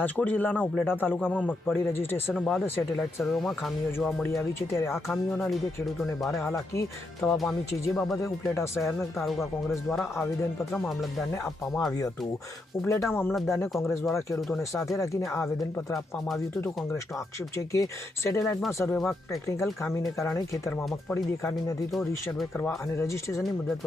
રાજકોટ જિલ્લાના ઉપલેટા તાલુકામાં મગફળી રજીસ્ટ્રેશન બાદ સેટેલાઇટ સર્વેમાં ખામીઓ જોવા મળી આવી છે ત્યારે આ ખામીઓના લીધે ખેડૂતોને ભારે હાલાકી થવા પામી છે. જે બાબતે ઉપલેટા શહેરના તાલુકા કોંગ્રેસ દ્વારા આવેદનપત્ર મામલતદારને આપવામાં આવ્યું હતું. ઉપલેટા મામલતદારને કોંગ્રેસ દ્વારા ખેડૂતોને સાથે રાખીને આવેદનપત્ર આપવામાં આવ્યું હતું. તો કોંગ્રેસનો આક્ષેપ છે કે સેટેલાઇટમાં સર્વેમાં ટેકનિકલ ખામીને કારણે ખેતરમાં મગફળી દેખાતી નથી, તો રીસર્વે કરવા અને રજીસ્ટ્રેશનની મુદત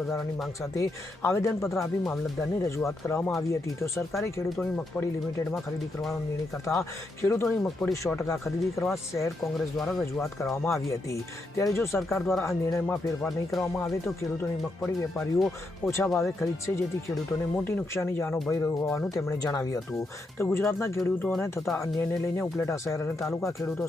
વધારવાની માંગ સાથે આવેદનપત્ર આપી મામલતદારની રજૂઆત કરવામાં આવી હતી. તો સરકારે ખેડૂતોની મગફળી લિમિટેડમાં ખરીદી કરવાનો નિર્ણય કરતા ખેડૂતોની મગફળી સો ટકા ખરીદી કરવા શહેર કોંગ્રેસ દ્વારા રજૂઆત કરવામાં આવી હતી. ત્યારે જો સરકાર દ્વારા આ નિર્ણયમાં ફેરફાર નહીં કરવામાં આવે તો ખેડૂતોની મગફળી વેપારીઓ ઓછા ભાવે ખરીદશે, જેથી ખેડૂતોને મોટી નુકસાની જાનો ભય રહ્યું હોવાનું તેમણે જણાવ્યું હતું. તો ગુજરાતના ખેડૂતોને થતા અન્યાયને લઈને ઉપલેટા શહેર અને તાલુકા ખેડૂતો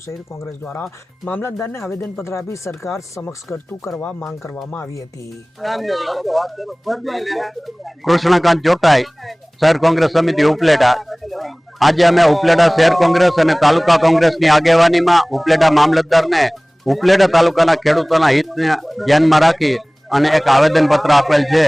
સહિત કોંગ્રેસ દ્વારા મામલતદારને આવેદનપત્ર આપી સરકાર સમક્ષ કરતું કરવા માંગ કરવામાં આવી હતી. કૃષ્ણકાંત જોટાઈ, શહેર કોંગ્રેસ સમિતિ ઉપલેટા. આજે અમે ઉપલેટા શહેર કોંગ્રેસ અને તાલુકા કોંગ્રેસની આગેવાનીમાં ઉપલેટા મામલતદારને ઉપલેટા તાલુકાના ખેડૂતોના હિતને ધ્યાનમાં રાખી અને એક આવેદન પત્ર આપેલ છે.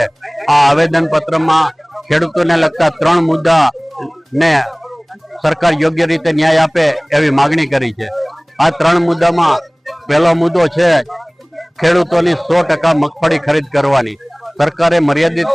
આ આવેદન પત્રમાં ખેડૂતોને લગતા ત્રણ મુદ્દા ને સરકાર યોગ્ય રીતે ન્યાય આપે એવી માગણી કરી છે. આ ત્રણ મુદ્દામાં પહેલો મુદ્દો છે ખેડૂતોની સો ટકા મગફળી ખરીદ કરવાની. સરકારે મર્યાદિત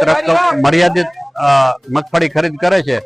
મર્યાદિત મગફળી ખરીદ કરે છે.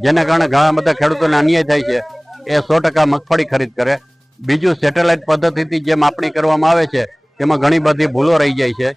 જેને કારણે ઘણા બધા ખેડૂતોને અન્યાય થાય છે, એ સો ટકા મગફળી ખરીદ કરે. બીજું સેટેલાઇટ પદ્ધતિથી જે માપણી કરવામાં આવે છે, તેમાં ઘણી બધી ભૂલો રહી જાય છે.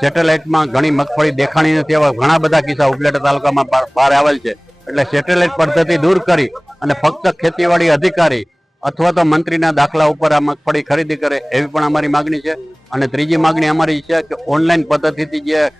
સેટેલાઇટમાં ઘણી મગફળી દેખાણી નથી એવા ઘણા બધા કિસ્સા ઉપલેટા તાલુકામાં બહાર- આવેલ છે. એટલે સેટેલાઇટ પદ્ધતિ દૂર કરી અને ફક્ત ખેતીવાડી અધિકારી અથવા તો મંત્રીના દાખલા ઉપર આ મગફળી ખરીદી કરે એવી પણ અમારી માગણી છે. અને ત્રીજી માગણી અમારી છે કે ઓનલાઈન પદ્ધતિથી જે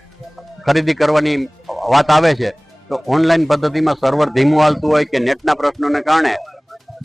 ખરીદી કરવાની વાત આવે છે તો ઓનલાઈન પદ્ધતિમાં સર્વર ધીમું હાલતું હોય કે નેટના પ્રશ્નોને કારણે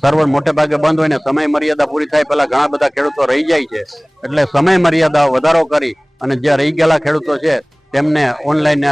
સર્વર મોટે ભાગે બંધ હોય ને સમય મર્યાદા પૂરી થાય પહેલા ઘણા બધા ખેડૂતો રહી જાય છે. એટલે સમય મર્યાદા વધારો કરી અને જે રહી ગયેલા ખેડૂતો છે તેમને ઓનલાઈન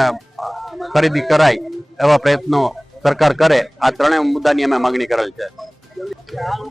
ખરીદી કરાય એવા પ્રયત્નો સરકાર કરે. આ ત્રણેય મુદ્દાની અમે માગણી કરેલ છે.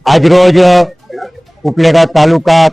આજરોજ ઉપલેટા તાલુકા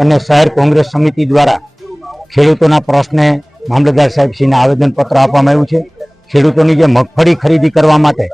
અને શહેર કોંગ્રેસ સમિતિ દ્વારા ખેડૂતોના પ્રશ્ને મામલતદાર સાહેબશ્રીને આવેદનપત્ર આપવામાં આવ્યું છે. ખેડૂતોની જે મગફળી ખરીદી કરવા માટે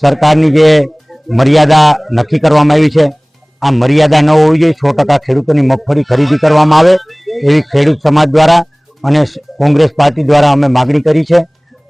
સરકારની જે મર્યાદા નક્કી કરવામાં આવી છે, આ મર્યાદા ન હોવી જોઈએ. સો ટકા ખેડૂતોની મગફળી ખરીદી કરવામાં આવે એવી ખેડૂત સમાજ દ્વારા અને કોંગ્રેસ પાર્ટી દ્વારા અમે માગણી કરી છે.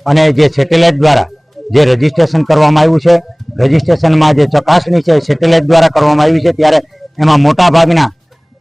અને જે સેટેલાઇટ દ્વારા જે રજીસ્ટ્રેશન કરવામાં આવ્યું છે, રજીસ્ટ્રેશનમાં જે ચકાસણી છે સેટેલાઇટ દ્વારા કરવામાં આવી છે, ત્યારે એમાં મોટા ભાગના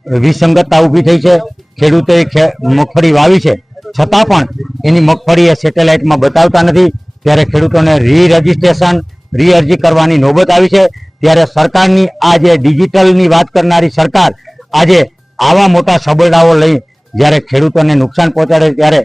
વિસંગતતા ઊભી થઈ છે. ખેડૂતોએ મગફળી વાવી છે. છતાં પણ એની મગફળી એ સેટેલાઇટમાં બતાવતા નથી. ત્યારે ખેડૂતોને રી રજીસ્ટ્રેશન રી અરજી કરવાની નોબત આવી છે. ત્યારે સરકારની આ જે ડિજિટલની વાત કરનારી સરકાર આજે આવા મોટા સબરડાઓ લઈ જ્યારે ખેડૂતોને નુકસાન પહોંચાડે ત્યારે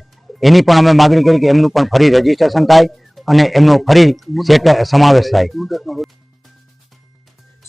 એની પણ અમે માગણી કરી કે એમનું પણ ફરી રજીસ્ટ્રેશન થાય અને એમનો ફરી સમાવેશ થાય.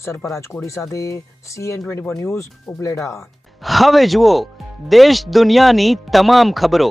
સરફરાજ કોડી સાથે સીએન ટ્વેન્ટી ન્યૂઝ ઉપલેટા. હવે જુઓ દેશ દુનિયાની તમામ ખબરો.